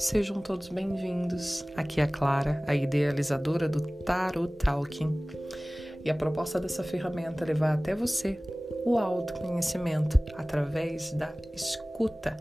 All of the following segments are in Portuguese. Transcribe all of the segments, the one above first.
sejam todos bem-vindos. Aqui é a Clara, a idealizadora do Tarot Talking. E a proposta dessa ferramenta é levar até você o autoconhecimento através da escuta.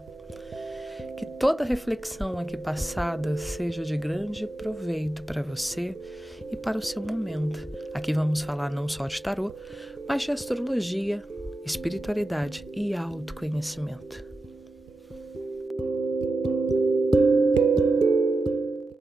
Que toda reflexão aqui passada seja de grande proveito para você e para o seu momento. Aqui vamos falar não só de tarô, mas de astrologia, espiritualidade e autoconhecimento.